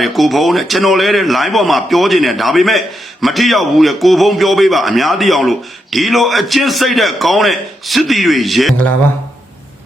တဲ့ကိုဖုံးတဲ့ကျွန်တော်လဲတဲ့ line ပေါ်မှာပြောခြင်းနဲ့ဒါပေမဲ့မထရောက်ဘူးတဲ့ကိုဖုံးပြောပေးပါအများသိအောင်လို့ဒီလိုအကျင့်စိတ်တဲ့ကောင်းတဲ့စစ်တီတွေရဲမင်္ဂလာပါ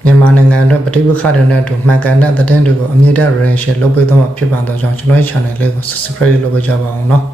မြန်မာနိုင်ငံအတွက်ပဋိပက္ခတွေနဲ့အတူမှန်ကန်တဲ့သတင်းတွေကိုအမြင့်တဲ့ relation လုပ်ပေးသွားမှာဖြစ်ပါတော့ကြောင့်ကျွန်တော်ရဲ့ channel လေးကို subscribe လုပ်ပေးကြပါအောင်နော်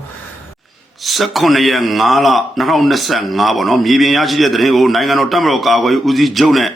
19ရက်5လ2025ပေါ့နော်မြေပြင်ရရှိတဲ့သတင်းကိုနိုင်ငံတော်တပ်မတော်ကာကွယ်ရေးဦးစီးချုပ်နဲ့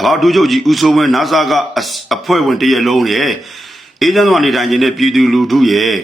အဘောက်ဒူးချုပ်ကြီးဦးစိုးဝင်းနာဆာကအဖွဲ့ဝင်တရလုံးရဲ့ အေဂျင့်တော်နေထိုင်ခြင်းတဲ့ပြည်သူလူထုရဲ့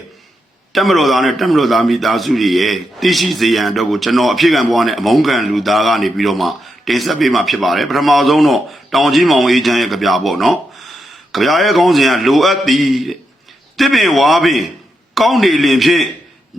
တပ်မတော်သားနဲ့တပ်မတော်သားမိသားစုတွေရဲ့သိရှိစေရန်အတွက်ကိုကျွန်တော်အဖြစ်ကံဘွားနဲ့အမုန်းခံလူသားကနေပြီးတော့မှတင်ဆက်ပေးမှာဖြစ်ပါတယ်ပထမဆုံးတော့တောင်ကြီးမောင်အေဂျင့်ရဲ့ကြပြပေါ့နော်ကြပြရဲ့ခေါင်းစဉ်ကလိုအပ်သည်တဲ့တစ်ပင်ဝါပင် ကောင်းနေလင်ဖြင့်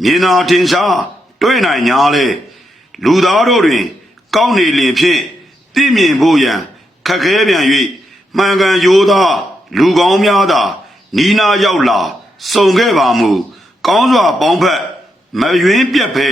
မြင်သာထင်ရှားတွေ့နိုင်ညာလေလူသားတို့တွင် ကောင်းနေလင်ဖြင့်သိမြင်ဖို့ရန်ခက်ခဲပြန်၍မှန်ကန်ရိုးသားလူကောင်းများသာ နီးနာရောက်လာစုံခဲ့ပါမူကောင်းစွာပေါင်းဖက်မယွင်းပြက်ဖဲ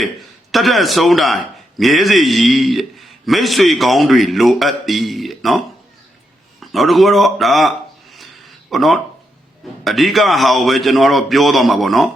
တတ်တဲ့ဆုံးတိုင်းမြဲစေကြီးတဲ့မိတ်ဆွေကောင်းတွေလိုအပ်သည်တဲ့နော်နောက်တစ်ခုကတော့ဒါကဟိုနော် အဓိကဟာကိုပဲကျွန်တော်တော့ပြောတော့မှာပေါ့နော်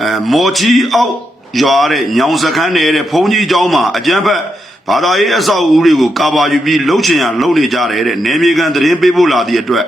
အဲမော်ချီအောက်ရွာတဲ့ညောင်စခန်းနေတဲ့ဘုံကြီးเจ้าမှာအကျန်းဖက်ဘာသာရေးအဆောက်အဦတွေကိုကာပါယူပြီးလှုပ်ချင်ရလှုပ်နေကြတယ်တဲ့နေမြေကန်သတင်းပေးဖို့လာသည့်အတွက်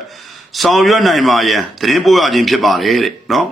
ဆောင်ရွက်နိုင်ပါရန်သတင်းပို့ရခြင်းဖြစ်ပါတယ်တဲ့နော်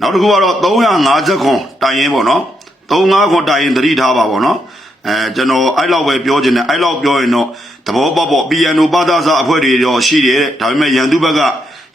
နောက်တစ်ခုကတော့350ခွန်တိုင်ရင်ပေါ့နော်35ခွန်တိုင်ရင်သတိထားပါပေါ့နော်အဲကျွန်တော်အဲ့လောက်ပဲပြောချင်တယ်အဲ့လောက်ပြောရင်တော့သဘောပေါက်ပေါ့ PNO ဘာသာစာအဖွဲ့တွေတော့ရှိတယ်တဲ့ဒါပေမဲ့ရန်သူဘက်က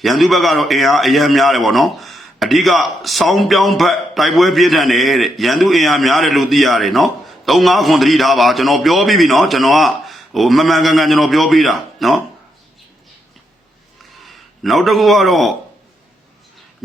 ရန်သူဘက်ကတော့အင်အားအယံများတယ်ပေါ့နော်အဓိကစောင်းပြောင်းဖက်တိုက်ပွဲပြင်းထန်တယ်တဲ့ရန်သူအင်အားများတယ်လို့သိရတယ်နော်၃၅ခွန်သတိထားပါကျွန်တော်ပြောပြီးပြီနော်ကျွန်တော်ကဟိုမမှန်ကန်ကန်ကျွန်တော်ပြောပြီးတာနော် နောက်တစ်ခုကတော့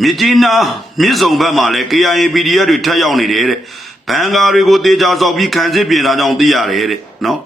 မြစ်ကြီးနားမြစ်စုံဘက်မှာလည်း KIA PDF တွေထက်ရောက်နေတယ်တဲ့ဘန်ကာတွေကိုတေချာဆောက်ပြီးခံစစ်ပြင်တာကြောင့်သိရတယ်တဲ့နော်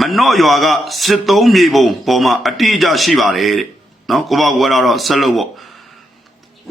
မနော့ရွာကစစ်သုံးမြေပုံပေါ်မှာအတိအကျရှိပါတယ်တဲ့နော်ကိုပေါ့ကွယ်တော့ဆက်လို့ပေါ့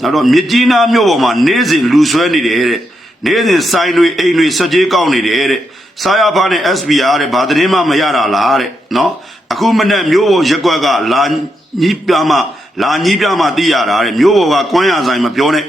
နောက်တော့မြစ်ကြီးနားမြို့ပေါ်မှာနေ့စဉ်လူဆွဲနေတယ်တဲ့နေ့စဉ်ဆိုင်တွေအိမ်တွေစကြေးကောက်နေတယ်တဲ့စားရဖားနဲ့ SPR တဲ့ဘာသတင်းမှမရတာလားတဲ့နော်အခုမနေ့မြို့ပေါ်ရက်ကွက်ကလာညီးပြမ လာညီးပြမသိရတာတဲ့မြို့ပေါ်ကကွမ်းရဆိုင်မပြောနဲ့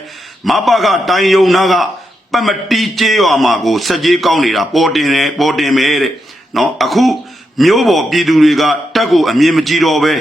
မပကတိုင်ယုံနာကပတ်မတီးကျေးရွာမှာကိုစကြေးကောက်နေတာပေါ်တင်တယ်ပေါ်တင်ပဲတဲ့နော်အခုမြို့ပေါ်ပြည်သူတွေကတက်ကိုအမြင်မကြည့်တော့ပဲ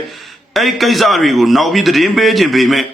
အဲ့ဒီကိစ္စတွေကိုနောက်ပြီးသတင်းပေးခြင်းပေမဲ့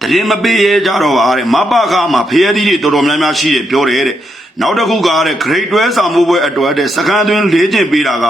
သတင်းမပေးရဲကြတော့ပါတဲ့မပခါမှာဖျဲသီးတွေတော်တော်များများရှိတယ်ပြောတယ်တဲ့နောက်တစ်ခုကတဲ့ grade 12စာမိုးပွဲအတွက်တဲ့စကန်းသွင်းလေးခြင်းပေးတာက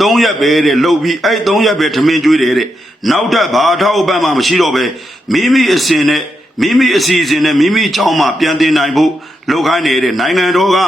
3ရက်ပဲတဲ့လှုပ်ပြီးအဲ့3ရက်ပဲထမင်းကျွေးတယ်တဲ့နောက်ထပ်ဘာအထောက်အပံ့မှမရှိတော့ပဲမိမိအစဉ်နဲ့မိမိအစီအစဉ်နဲ့မိမိเจ้าမှာပြန်တင်နိုင်ဖို့လုပ်ခိုင်းနေတဲ့နိုင်ငံတော်က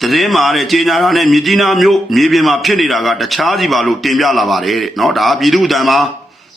သတင်းမှာတဲ့ကြေညာတာနဲ့မြကြီးနားမြို့မြေပြင်မှာဖြစ်နေတာကတခြားစီပါလို့တင်ပြလာပါတယ်တဲ့เนาะဒါကပြည်သူ့တန်ပါ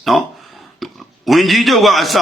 เนาะဝင်ကြီးချုပ်ကအစ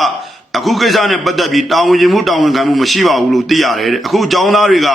အခုကိစ္စနဲ့ပတ်သက်ပြီးတာဝန်ယူမှုတာဝန်ခံမှုမရှိပါဘူးလို့သိရတယ်တဲ့အခုចောင်းသားတွေက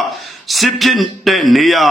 စစ်ဖြစ်တဲ့နေရာ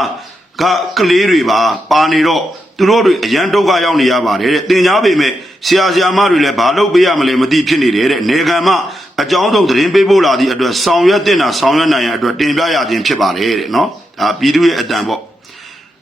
ကကလေးတွေပါပါနေတော့ သူတို့တွေအရန်ဒုက္ခရောက်နေရပါတယ်တဲ့တင်ကြားပေမဲ့ဆရာဆရာမတွေလည်းဘာလုပ်ပေးရမလဲမသိဖြစ်နေတယ်တဲ့နေကံမှအကြောင်းဆုံးသတင်းပေးပို့လာသည့်အတွက်ဆောင်ရွက်တင်တာဆောင်ရွက်နိုင်ရအတွက်တင်ပြရခြင်းဖြစ်ပါတယ်တဲ့နော်ဒါပြည်သူရဲ့အတန်ပေါ့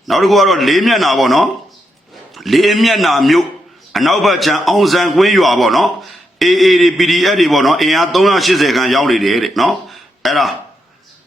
နောက်တစ်ခုကတော့လေးမျက်နာပေါ့နော်လေးမျက်နာမြို့အနောက်ဘက်ခြမ်းအောင်ဆန်ကွင်းရွာပေါ့နော် AA တွေ PDF တွေပေါ့နော်အင်အား380ခန်းရောက်နေတယ်တဲ့နော်အဲ့ဒါ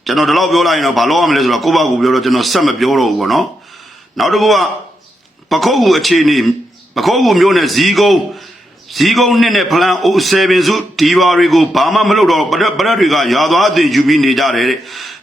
ကျွန်တော်ဒီလောက်ပြောလိုက်ရင်တော့ဘာလို့ရမလဲဆိုတော့ကိုယ့်ဘက်ကိုပြောတော့ကျွန်တော်ဆက်မပြောတော့ဘူးပေါ့နော်နောက်တစ်ခုက ပခုတ်ကူအခြေအနေပခုတ်ကူမြို့နယ်ဇီးကုန်းဇီးကုန်းနှစ်နဲ့ဖလန်အို7စုဒီဘာတွေကိုဘာမှမလုပ်တော့ပရက်ပရက်တွေကရွာသွားအတင်ယူပြီးနေကြတယ်တဲ့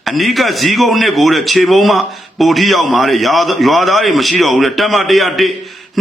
အနီးကဇီးကုန်းနှစ်ကိုတဲ့ခြေပုံးမှပိုထီရောက်มาတဲ့ရွာရွာသားတွေမရှိတော့ဘူးတဲ့တက်မ101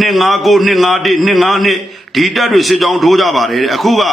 259 251 252ဒီတက်တွေစစ်ကြောင်းထိုးကြပါတယ်တဲ့အခုက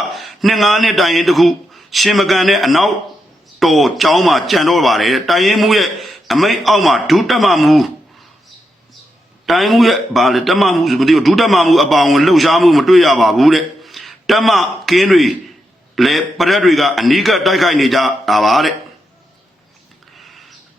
252နှစ်တိုင်ရင်တခုရှင်မကန်တဲ့အနောက်တော်ကျောင်းမှာကြံတော့ပါတယ်တဲ့တိုင်ရင်မှုရဲ့အမိတ်အောက်မှာဒုတက်မမှု တိုင်မှုရဲ့ဗာလေတက်မမှုဆိုမသိဘူးဒုတက်မမှုအပောင်လှုပ်ရှားမှုမတွေ့ရပါဘူးတဲ့တက်မကင်းတွေလေပရက်တွေကအနီးကတိုက်ခိုက်နေကြတာပါတဲ့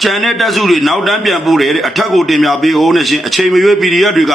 ကျန်တဲ့တက်စုတွေနောက်တန်းပြန်ပို့တယ်တဲ့အထက်ကိုတင်ပြပေးအောင်နဲ့ရှင်အချိန်မရွေး PDF တွေက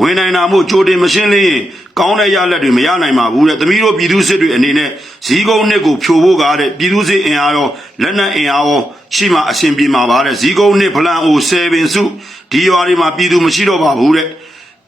ဝင်နိုင်တာမို့ကြိုတင်မရှင်းလင်းရင်ကောင်းတဲ့ရလက်တွေမရနိုင်ပါဘူးတဲ့သမီးတို့ပြည်သူစစ်တွေအနေနဲ့ဇီးကုန်းနှစ်ကိုဖြိုဖို့ကားတဲ့ပြည်သူစစ်အင်အားရောလက်နက်အင်အားရောရှိမှအရှင်ပြေမှာပါတဲ့ဇီးကုန်းနှစ်ဖလန်အို7စု ဒီရွာတွေမှာပြည်သူမရှိတော့ပါဘူးတဲ့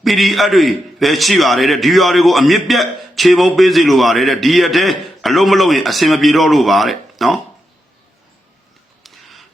PDF တွေပဲရှိပါတယ်တဲ့ဒီရွာတွေကိုအမြင့်ပြတ်ခြေမုံပေးစီလိုပါတယ်တဲ့ဒီရက်တည်းအလုံးမလုံးရင်အစင်မပြေတော့လို့ပါတဲ့နော်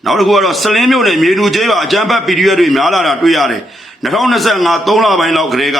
နောက်တစ်ခုကတော့စလင်းမြို့နယ်မြေတူကျေးရွာအကြမ်းဖက် PDF တွေများလာတာတွေ့ရတယ်2025 3လပိုင်းလောက်ကလေးက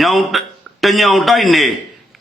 ညောင်တညောင်တိုက်နေ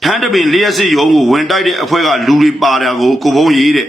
ထန်းတပင်လျှက်စစ်ရုံးကိုဝင်တိုက်တဲ့အဖွဲ့ကလူတွေပါတာကိုကိုဘုံရေးတဲ့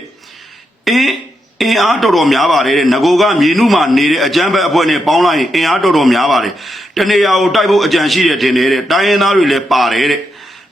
အင်း အင်အားတော်တော်များပါတယ်တဲ့ငကိုကမြေနုမှာနေတဲ့အကြမ်းဖက်အဖွဲ့နဲ့ပေါင်းလိုက်ရင်အင်အားတော်တော်များပါတယ်တနေရာကိုတိုက်ဖို့အကြံရှိတယ်ထင်တယ်တဲ့တိုင်းရင်းသားတွေလည်းပါတယ်တဲ့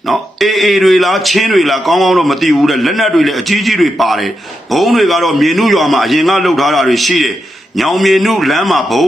နော်အေးအေးတွေလားချင်းတွေလားကောင်းကောင်းတော့မသိဘူးတဲ့လက်နက်တွေလည်းအကြီးကြီးတွေပါတယ်ဘုံတွေကတော့မြေနုရွာမှာအရင်ကလှုပ်ထားတာတွေရှိတယ်ညောင်မြေနုလမ်းမှာဘုံ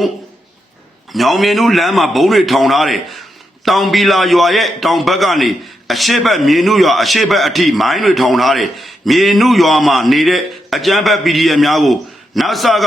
ညောင်မြေနုလမ်းမှာဘုံတွေထောင်ထားတယ်တောင်ပီလာရွာရဲ့တောင်ဘက်ကနေအရှိတ်ဘက်မြေနုရွာအရှိတ်ဘက်အထိမိုင်းတွေထောင်ထားတယ် မြေနုရွာမှာနေတဲ့အကြမ်းဖက် PDF များကို NASA က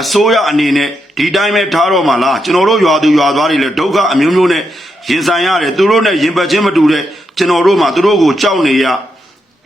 အစိုးရအနေနဲ့ဒီတိုင်းပဲထားတော့မှလားကျွန်တော်တို့ရွာသူရွာသားတွေလည်းဒုက္ခအမျိုးမျိုးနဲ့ရင်ဆိုင်ရတယ်သူတို့နဲ့ရင်ပတ်ချင်းမတူတဲ့ကျွန်တော်တို့မှသူတို့ကိုကြောက်နေရ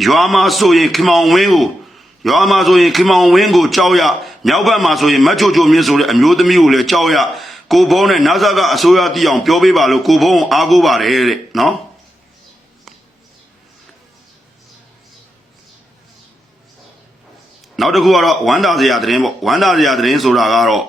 ရွာမှာဆိုရင်ခင်မောင်ဝင်းကိုရွာမှာဆိုရင်ခင်မောင်ဝင်းကိုကြောက်ရမြောက်ဘက်မှာဆိုရင်မတ်ချိုချိုမြင့်ဆိုတဲ့အမျိုးသမီးကိုလည်းကြောက်ရကိုဘုံနဲ့ NASA ကအစိုးရတည်အောင်ပြောပေးပါလို့ကိုဘုံကိုအားကိုးပါတယ်တဲ့နော် နောက်တစ်ခုကတော့ဝမ်းသာစရာသတင်းပေါ့ဝမ်းသာစရာသတင်းဆိုတာကတော့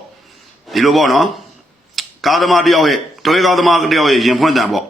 ဒီလိုပေါ့နော်ကားသမားတယောက်ရဲ့တွဲကားသမားတယောက်ရဲ့ရင်ဖွင့်တံပေါ့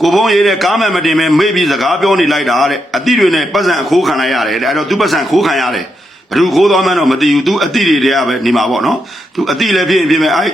ကိုဘုံရေးတဲ့ကားမှန်မတင်မဲ့မေ့ပြီးစကားပြောနေလိုက်တာတဲ့အတိတွေနဲ့ပတ်စံအခိုးခံလိုက်ရတယ်တဲ့အဲ့တော့သူပတ်စံခိုးခံရတယ်ဘယ်သူခိုးသွားမှန်းတော့မသိဘူးသူအတိတွေတည်းကပဲနေမှာပေါ့နော်သူအတိလည်းဖြစ်ရင်ဖြစ်မယ်အဲ့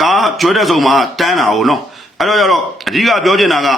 ကားကျွဲတဲ့ဆုံမှာတန်းတာဟုတ်နော်အဲ့တော့ကျတော့အဓိကပြောချင်တာက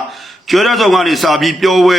ကျွဲတဲ့ဆုံကနေစာပြီးပြောဝဲ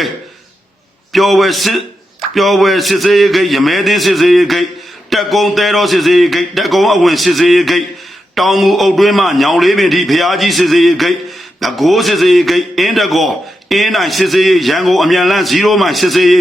ပျော်ဝဲစစ် ပျော်ဝဲစစ်စေးဂိတ်ရမဲသိန်းစစ်စေးဂိတ်တက်ကုန်းတဲတော်စစ်စေးဂိတ်တက်ကုန်းအဝင်စစ်စေးဂိတ်တောင်ငူအုတ်တွင်းမှညောင်လေးပင်ထိဖျားကြီးစစ်စေးဂိတ်ငကိုးစစ်စေးဂိတ်အင်းတကောအင်းနိုင်စစ်စေးရန်ကုန်အမြန်လန်း0မိုင်စစ်စေး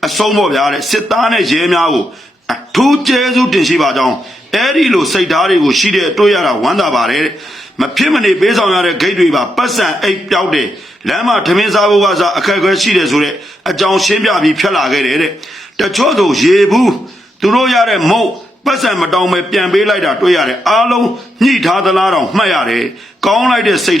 အဆုံးပေါ့ဗျာတဲ့စစ်သားနဲ့ရဲများကိုအထူးကျေးဇူးတင်ရှိပါကြောင်းအဲ့ဒီလိုစိတ်ဓာတ်တွေကိုရှိတဲ့တွေ့ရတာဝမ်းသာပါတယ်တဲ့မဖြစ်မနေပေးဆောင်ရတဲ့ဂိတ်တွေပါပတ်စံအိတ်ပြောက်တယ်လမ်းမှာထမင်းစားဖို့ကစားအခက်အခဲရှိတယ်ဆိုတဲ့ အကြောင်းရှင်းပြပြီးဖြတ်လာခဲ့တယ်တဲ့တချို့တို့ရေဘူးသူတို့ရတဲ့မုတ်ပတ်စံမတောင်းပဲပြန်ပေးလိုက်တာတွေ့ရတယ်အားလုံးညှိထားသလားတော့မှတ်ရတယ်ကောင်းလိုက်တဲ့စိတ်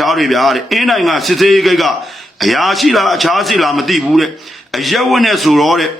ထားတွေဗျာတဲ့အင်းနိုင်ကစစ်စေးဂိတ်ကအရာရှိလားအခြားရှိလားမသိဘူးတဲ့အရက်ဝက်နဲ့ဆိုတော့တဲ့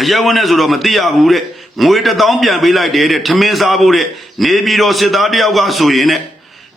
အရက်ဝန်းနဲ့ဆိုတော့မသိရဘူးတဲ့ငွေတစ်သောင်းပြန်ပေးလိုက်တယ်တဲ့ထမင်းစားဖို့တဲ့နေပြည်တော်စစ်သားတယောက်ကဆိုရင်တဲ့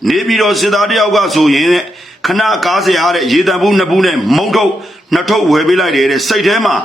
နေပြည်တော်စစ်သားတယောက်ကဆိုရင်တဲ့ခဏကားစရာတဲ့ရေတံဘူးနှစ်ဘူးနဲ့မုံထုတ် နှစ်ထုတ်ဝယ်ပေးလိုက်တယ်တဲ့စိတ်ထဲမှာ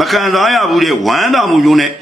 မခံစားရဘူးတဲ့ဝမ်းသာမှုမျိုးနဲ့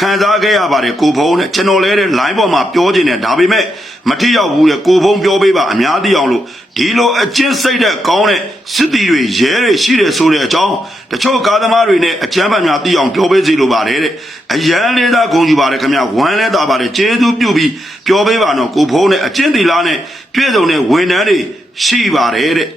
ခံစားခဲ့ရပါတယ်ကိုဖုံးနဲ့ကျွန်တော်လဲတဲ့ line ပေါ်မှာပြောခြင်းနဲ့ဒါပေမဲ့မထိရောက်ဘူးတဲ့ကိုဖုံးပြောပေးပါအများသိအောင်လို့ဒီလိုအချင်းစိတ်တဲ့ကောင်းတဲ့စစ်တီတွေရဲတွေရှိတယ်ဆိုတဲ့အကြောင်းတချို့ကားသမားတွေနဲ့အကြမ်းဖက်များသိအောင်ပြောပေးစီလိုပါတယ်တဲ့အရန်လေးသားဂုံယူပါတယ်ခင်ဗျဝမ်းလဲတာပါတယ်ကျေးဇူးပြုပြီးပြောပေးပါတော့ကိုဖုံးနဲ့အချင်းတီလားနဲ့ပြည့်စုံတဲ့ဝန်ထမ်းတွေရှိပါတယ်တဲ့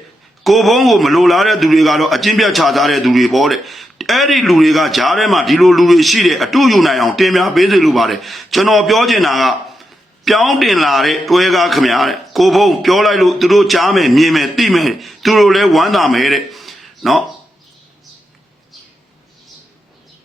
ကိုဘုံကိုမလိုလားတဲ့သူတွေကတော့အကျင့်ပြတ်ချသားတဲ့သူတွေပေါ့တဲ့အဲ့ဒီလူတွေကဂျားထဲမှာဒီလိုလူတွေရှိတယ်အတူယူနိုင်အောင်တင်ပြပေးစေလိုပါတယ်ကျွန်တော်ပြောချင်တာကပြောင်းတင်လာတဲ့တွဲကားခမရတဲ့ကိုဘုံပြောလိုက်လို့သူတို့ကြားမယ်မြင်မယ်သိမယ်သူတို့လည်းဝမ်းသာမယ်တဲ့နော်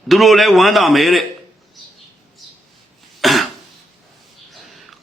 သူတို့လည်းဝမ်းသာမယ်တဲ့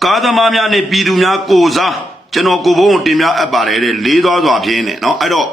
ကားသမားများနဲ့ပြည်သူများကိုစား ကျွန်တော်ကိုဘုံတင်ပြအပ်ပါတယ်တဲ့လေးသွားစွာဖြင်းတယ်နော်အဲ့တော့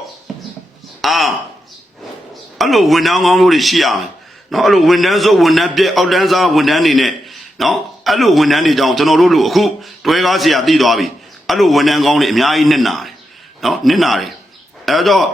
အာအဲ့လိုဝန်ထမ်းကောင်းလို့တွေရှိရမယ်နော်အဲ့လိုဝန်ထမ်းစုပ်ဝန်ထမ်းပြက်အောက်တန်းစားဝန်ထမ်းတွေနဲ့နော်အဲ့လိုဝန်ထမ်းတွေကြောင့်ကျွန်တော်တို့လိုအခုတွဲကားဆရာတည်သွားပြီအဲ့လိုဝန်ထမ်းကောင်းတွေအများကြီးနစ်နာတယ်နော်နစ်နာတယ်အဲ့တော့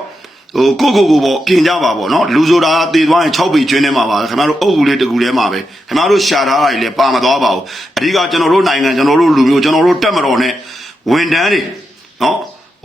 ဟိုကိုကိုကိုပေါ့ပြင်ကြပါပေါ့နော်လူဆိုတာတည်သွားရင်6ပေကျွင်းထဲမှာပါခင်ဗျားတို့အုပ်ကူလေးတကူထဲမှာပဲခင်ဗျားတို့ရှာထားတာတွေလည်းပါမသွားပါဘူးအဓိကကျွန်တော်တို့နိုင်ငံကျွန်တော်တို့လူမျိုးကျွန်တော်တို့တက်မတော်နဲ့ ဝန်တန်းတွေနော်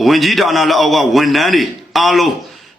ဝင်ကြီးဌာနလက်အောက်ကဝန်တန်းတွေအားလုံး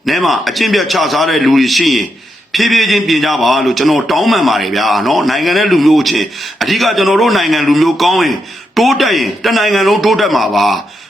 နဲမှာအချင်းပြတ်ချစားတဲ့လူတွေရှိရင်ဖြည်းဖြည်းချင်းပြင်ကြပါလို့ကျွန်တော်တောင်းပန်ပါတယ်ဗျာနော်နိုင်ငံတဲ့လူမျိုးချင်းအဓိကကျွန်တော်တို့နိုင်ငံလူမျိုးကောင်းရင်တိုးတက်ရင်တနိုင်ငံလုံးတိုးတက်မှာပါ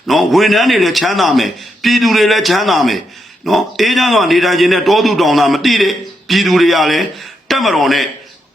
နော်ဝန်ထမ်းတွေလည်းချမ်းသာမယ်ပြည်သူတွေလည်းချမ်းသာမယ်နော်အေးချမ်းစွာနေထိုင်ခြင်းနဲ့တောသူတောင်သာမတိတဲ့ပြည်သူတွေကလည်းတက်မတော်နဲ့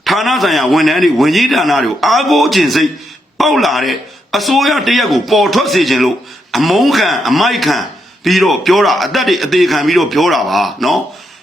ဌာနဆိုင်ရာဝန်ထမ်းတွေဝင်ကြီးဌာနတွေကိုအားကိုးခြင်းစိတ်ပေါက်လာတဲ့ အစိုးရတရက်ကိုပေါ်ထွက်စေခြင်းလို့အမုန်းခံအမိုက်ခံပြီးတော့ပြောတာအသက်တွေအသေးခံပြီးတော့ပြောတာပါနော်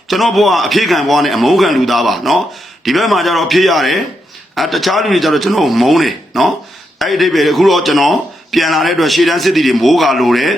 ကျွန်တော်ဘဝအဖြစ်ခံဘဝနဲ့အမုန်းခံလူသားပါနော်ဒီဘက်မှာကျတော့ဖြစ်ရတယ်အဲတခြားလူတွေကျတော့ကျွန်တော်မုန်းတယ်နော်အဲ့ဒီအဓိပ္ပာယ်အခုတော့ကျွန်တော်ပြန်လာတဲ့အတွက်ရှေ့တန်းစစ်တီတွေမိုးကာလိုတယ်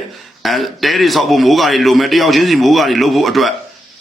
အဲတဲတွေဆောက်ဖို့မိုးကာတွေလိုမယ်တယောက်ချင်းစီမိုးကာတွေလုပ်ဖို့အတွက်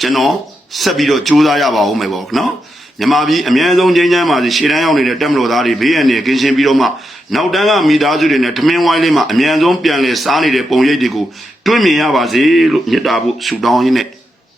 ကျွန်တော်ဆက်ပြီးတော့ကြိုးစားရပါဦးမယ်ပေါ့နော် မြန်မာပြည်အများဆုံးချင်းချမ်းပါစီရှေ့တန်းရောက်နေတဲ့တက်မလို့သားတွေဘေးရန်တွေကင်းရှင်းပြီးတော့မှနောက်တန်းကမိသားစုတွေနဲ့ထမင်းဝိုင်းလေးမှာအမြန်ဆုံးပြန်လည်စားနေတဲ့ပုံရိပ်တွေကိုတွေ့မြင်ရပါစေလို့မြစ်တာဖို့ဆုတောင်းရင်းနဲ့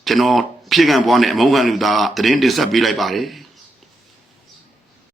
ကျွန်တော်ဖြစ်ကံပွားနဲ့အမုန်းခံလူသားကသတင်းတင်ဆက်ပေးလိုက်ပါတယ်